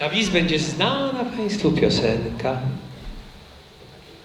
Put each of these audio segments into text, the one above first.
Na wis będzie znana Państwu piosenka,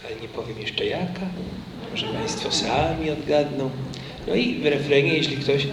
ale nie powiem jeszcze jaka. Może Państwo sami odgadną. No i w refrenie, jeśli ktoś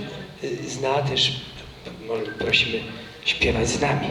y, zna też, może prosimy śpiewać z nami.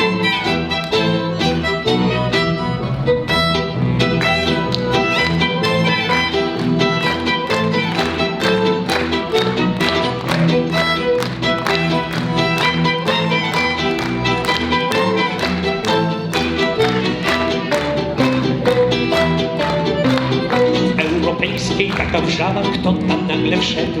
Taka wrzawa, kto tam nagle wszedł?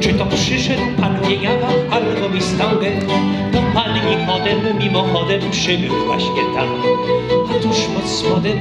Czy to przyszedł pan Wieniawa albo mi stał get? To pan Nikodem mimochodem przybył właśnie tam. A tuż pod spodem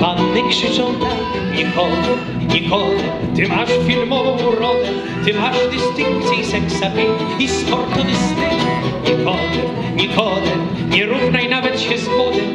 panny krzyczą tak Nikodem, Nikodem, ty masz filmową urodę, ty masz dystynkcję i seksapil i sportowy styl. Nikodem, Nikodem, nie równaj nawet się z Bodem,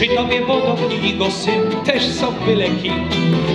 przy tobie Bodo i jego syn też są byle kim.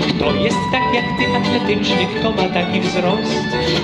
Kto jest tak jak ty atletyczny, kto ma taki wzrost?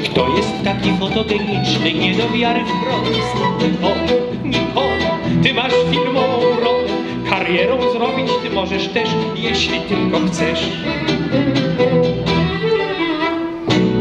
Kto jest taki fotogeniczny, nie do wiary wprost? Nikodem, Nikodem, ty masz filmową urodę, karierą zrobić ty możesz też, jeśli tylko chcesz.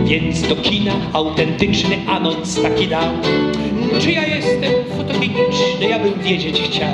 Więc do kina autentyczny anons taki dał. Czy ja jestem fotogeniczny, ja bym wiedzieć chciał.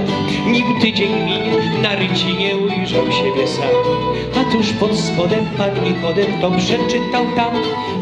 Nim tydzień minie, na rycinie ujrzał siebie sam. A tuż pod spodem pan Nikodem to przeczytał tam.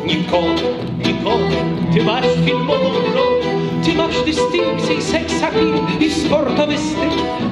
Nikodem, Nikodem, ty masz filmową rolę, ty masz dystynkcję i seksapil i sportowy styl.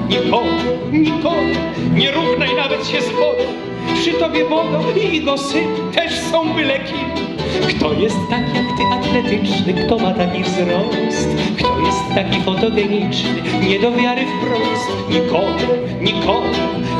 Nikodem, Nikodem, nie równaj nawet się z Bodem. Przy tobie Bodo i jego syn też są byle kim. Kto jest tak jak ty atletyczny, kto ma taki wzrost? Kto jest taki fotogeniczny, nie do wiary wprost? Nikogo, nikogo,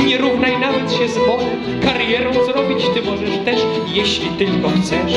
nie równaj nawet się z Bogiem. Karierą zrobić ty możesz też, jeśli tylko chcesz.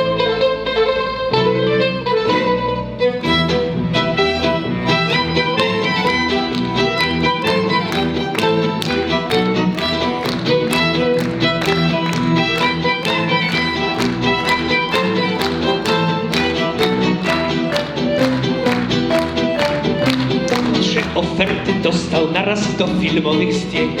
Do filmowych zdjęć.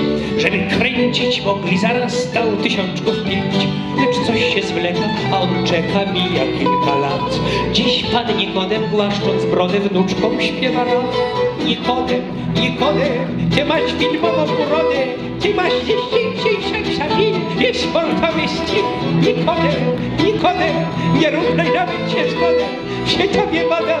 Żeby kręcić mogli zaraz dał tysiączków pięć. Lecz coś się zwleka, a on czeka, mija kilka lat. Dziś pan Nikodem, głaszcząc brodę wnuczką, śpiewa rap. Nikodem, Nikodem, ty masz filmową urodę, ty masz dziesięciej seksapil, jest sportowy styl. Nikodem, Nikodem, nie równaj nawet się zgodem, się tobie bada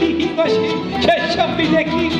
i właśnie cieszą wydeki.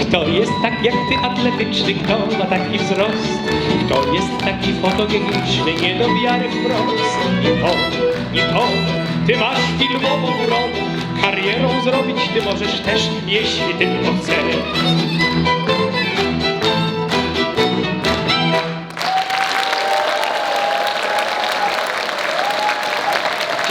Kto jest tak jak ty atletyczny, kto ma taki wzrost? Kto jest taki fotogeniczny, nie do wiary wprost? Nikodem, Nikodem, ty masz filmową urodę, karierą zrobić ty możesz też, jeśli tylko chcesz.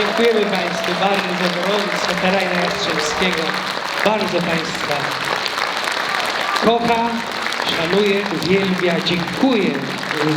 Dziękujemy Państwu bardzo za gorąco, Karajna Jastrzębskiego. Bardzo Państwa kocha, szanuje, uwielbia, dziękuję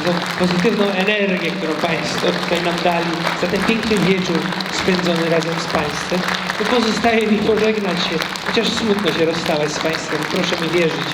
za pozytywną energię, którą Państwo tutaj nam dali, za ten piękny wieczór spędzony razem z Państwem. I pozostaje mi pożegnać się, chociaż smutno się rozstawać z Państwem, proszę mi wierzyć.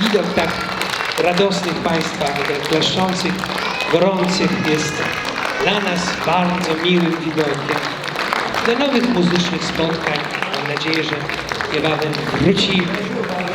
Widok tak radosnych Państwa, klaszczących, gorących jest dla nas bardzo miłym widokiem. Do nowych muzycznych spotkań. Mam nadzieję, że niebawem wróci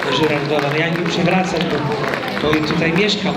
do Żyrardowa. No ja nie muszę wracać, bo, bo tutaj mieszkam.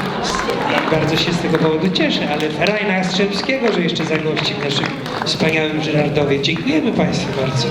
I bardzo się z tego powodu cieszę, ale Ferajna Jastrzębskiego, że jeszcze zagości w naszym wspaniałym Żyrardowie. Dziękujemy Państwu bardzo.